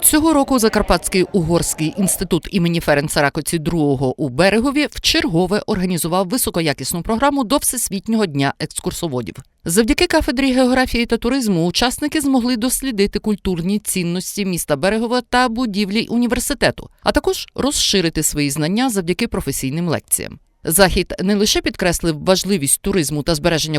Цього року Закарпатський угорський інститут імені Ференца Ракоці II у Берегові вчергове організував високоякісну програму до Всесвітнього дня екскурсоводів. Завдяки кафедрі географії та туризму учасники змогли дослідити культурні цінності міста Берегова та будівлі університету, а також розширити свої знання завдяки професійним лекціям. Захід не лише підкреслив важливість туризму та збереження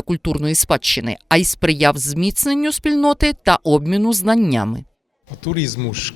культурної спадщини, а й сприяв зміцненню спільноти та обміну знаннями. A turizmus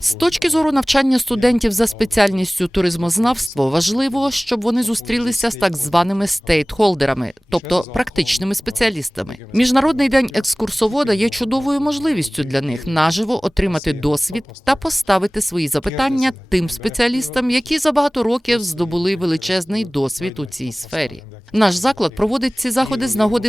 З точки зору навчання студентів за спеціальністю туризмознавство важливо, щоб вони зустрілися з так званими стейтхолдерами, тобто практичними спеціалістами. Міжнародний день екскурсовода є чудовою можливістю для них наживо отримати досвід та поставити свої запитання тим спеціалістам, які за багато років здобули величезний досвід у цій сфері. Наш заклад проводить ці заходи з нагоди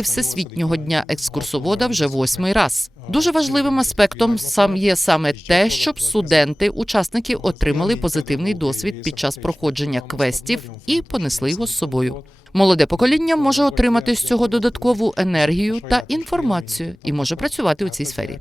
Всесвітнього дня екскурсовода вже восьмий раз. Дуже важливим аспектом сам є саме те, щоб студенти, учасники отримали позитивний досвід під час проходження квестів і понесли його з собою. Молоде покоління може отримати з цього додаткову енергію та інформацію і може працювати у цій сфері.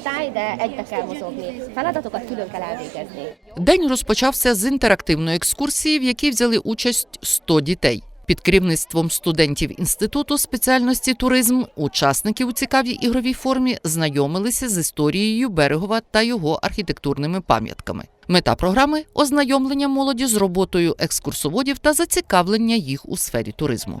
День розпочався з інтерактивної екскурсії, в якій взяли участь 100 дітей. Під керівництвом студентів інституту спеціальності туризм учасники у цікавій ігровій формі знайомилися з історією берегова та його архітектурними пам'ятками. Мета програми ознайомлення молоді з роботою екскурсоводів та зацікавлення їх у сфері туризму.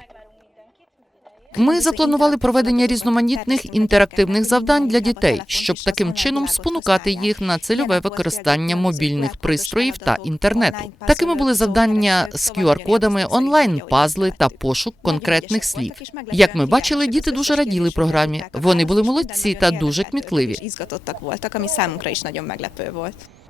Ми запланували проведення різноманітних інтерактивних завдань для дітей, щоб таким чином спонукати їх на цільове використання мобільних пристроїв та інтернету. Такими були завдання з QR-кодами, онлайн-пазли та пошук конкретних слів. Як ми бачили, діти дуже раділи програмі. Вони були молодці та дуже кмітливі.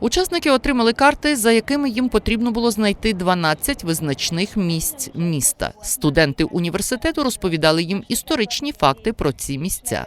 Учасники отримали карти, за якими їм потрібно було знайти 12 визначних місць міста. Студенти університету розповідали їм історичні факти про ці місця.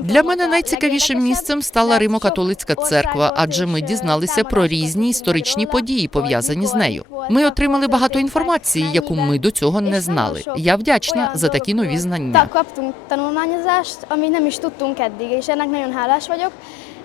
Для мене найцікавішим місцем стала Римо-католицька церква, адже ми дізналися про різні історичні події, пов'язані з нею. Ми отримали багато інформації, яку ми до цього не знали. Я вдячна за такі нові знання.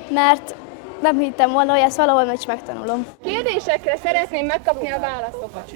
Mert nem hittem volna, hogy ezt valahol meg is megtanulom. Kérdésekre szeretném megkapni a válaszokat.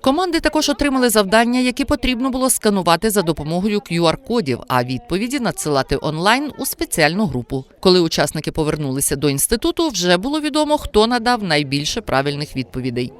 Команди також отримали завдання, які потрібно було сканувати за допомогою QR-кодів, а відповіді надсилати онлайн у спеціальну групу. Коли учасники повернулися до інституту, вже було відомо, хто надав найбільше правильних відповідей.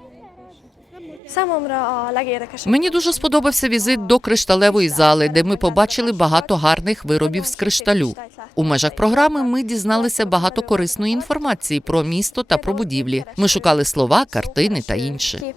Мені дуже сподобався візит до кришталевої зали, де ми побачили багато гарних виробів з кришталю. У межах програми ми дізналися багато корисної інформації про місто та про будівлі. Ми шукали слова, картини та інше.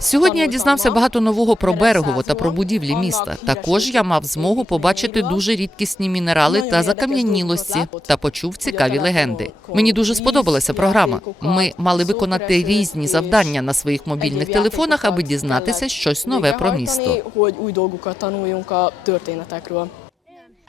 Сьогодні я дізнався багато нового про берегово та про будівлі міста. Також я мав змогу побачити дуже рідкісні мінерали та закам'янілості та почув цікаві легенди. Мені дуже сподобалася програма. Ми мали виконати різні завдання на своїх мобільних телефонах, аби дізнатися щось нове про місто.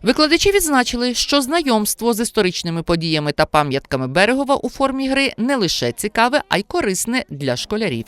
Викладачі відзначили, що знайомство з історичними подіями та пам'ятками берегова у формі гри не лише цікаве, а й корисне для школярів.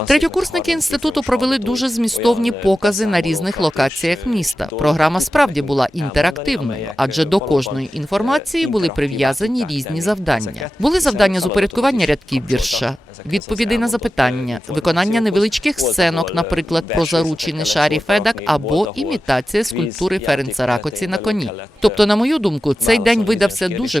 Третьокурсники інституту провели дуже змістовні покази на різних локаціях міста. Програма справді була інтерактивною, адже до кожної інформації були прив'язані різні завдання. Були завдання з упорядкування рядків вірша, відповідей на запитання, виконання невеличких сценок, наприклад, про kellett шарі Федак або імітація скульптури Ференца Ракоці на коні. Тобто, на мою думку, цей день видався дуже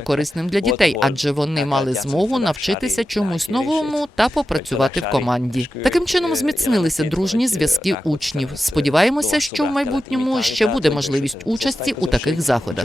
корисним для дітей, адже вони мали змогу навчитися чомусь новому та попрацювати в команді. Таким чином зміцнилися дружні зв'язки учнів. Сподіваємося, що в майбутньому ще буде можливість участі у таких заходах.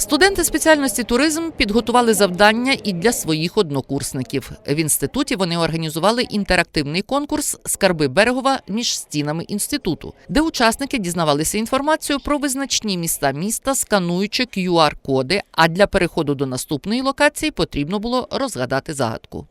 Студенти спеціальності туризм підготували завдання і для своїх однокурсників. В інституті вони організували інтерактивний конкурс Скарби берегова між стінами інституту, де учасники дізнавалися інформацію про визначні міста міста, скануючи QR-коди. А для переходу до наступної локації потрібно було розгадати загадку.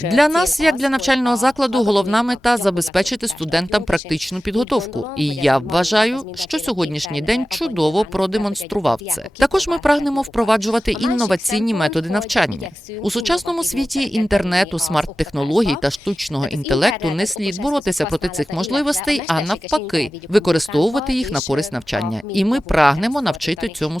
Для нас, як для навчального закладу, головна мета забезпечити студентам практичну підготовку. І я вважаю, що сьогоднішній день чудово продемонстрував це. Також ми прагнемо впроваджувати інноваційні методи навчання. У сучасному світі інтернету, смарт-технологій та штучного інтелекту не слід боротися проти цих можливостей, а навпаки, використовувати їх на користь навчання. І ми прагнемо навчити цьому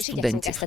студентів.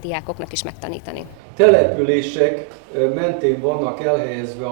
Mentén vannak elhelyezve.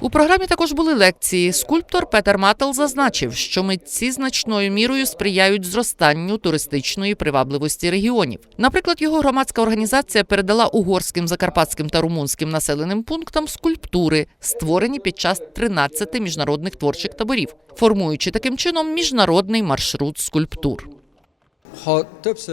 У програмі також були лекції. Скульптор Петер Мател зазначив, що митці значною мірою сприяють зростанню туристичної привабливості регіонів. Наприклад, його громадська організація передала угорським, закарпатським та румунським населеним пунктам скульптури, створені під час 13 міжнародних творчих таборів, формуючи таким чином міжнародний маршрут скульптур.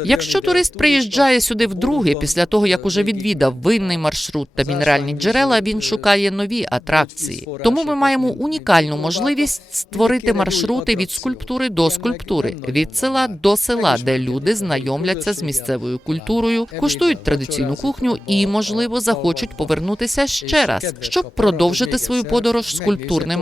Якщо турист приїжджає сюди вдруге, після того як уже відвідав винний маршрут та мінеральні джерела, він шукає нові атракції. Тому ми маємо унікальну можливість створити маршрути від скульптури до скульптури, від села до села, де люди знайомляться з місцевою культурою, куштують традиційну кухню і, можливо, захочуть повернутися ще раз, щоб продовжити свою подорож скульптурним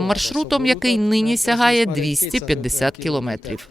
маршрутом, який нині сягає 250 кілометрів.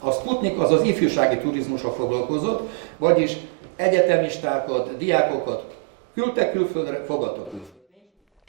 A Sputnik az az ifjúsági turizmusra foglalkozott, vagyis egyetemistákat, diákokat küldtek külföldre, fogadtak külföldre.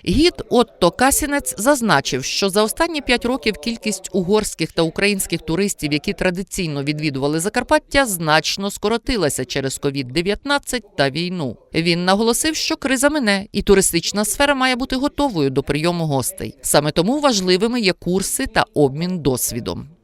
Гід Отто Касінець зазначив, що за останні п'ять років кількість угорських та українських туристів, які традиційно відвідували Закарпаття, значно скоротилася через COVID-19 та війну. Він наголосив, що криза мине, і туристична сфера має бути готовою до прийому гостей. Саме тому важливими є курси та обмін досвідом.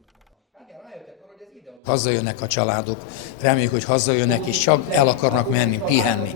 Hazajönnek a családok, reméljük, hogy hazajönnek és csak el akarnak menni, pihenni.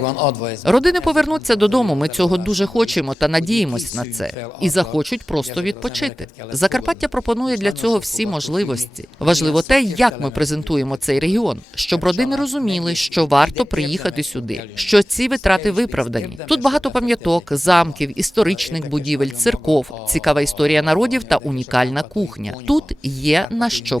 Adva ez. Родини повернуться додому. Ми цього дуже хочемо та надіємось на це. І захочуть просто відпочити. Закарпаття пропонує для цього всі можливості. Важливо те, як ми презентуємо цей регіон, щоб родини розуміли, що варто приїхати сюди, що ці витрати виправдані. Тут багато пам'яток, замків, історичних будівель, церков, цікава історія народів та унікальна кухня. Тут є на що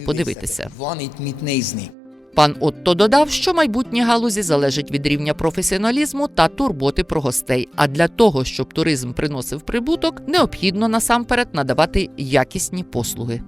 подивитися. Пан Отто додав, що майбутнє галузі залежить від рівня професіоналізму та турботи про гостей. А для того, щоб туризм приносив прибуток, необхідно насамперед надавати якісні послуги.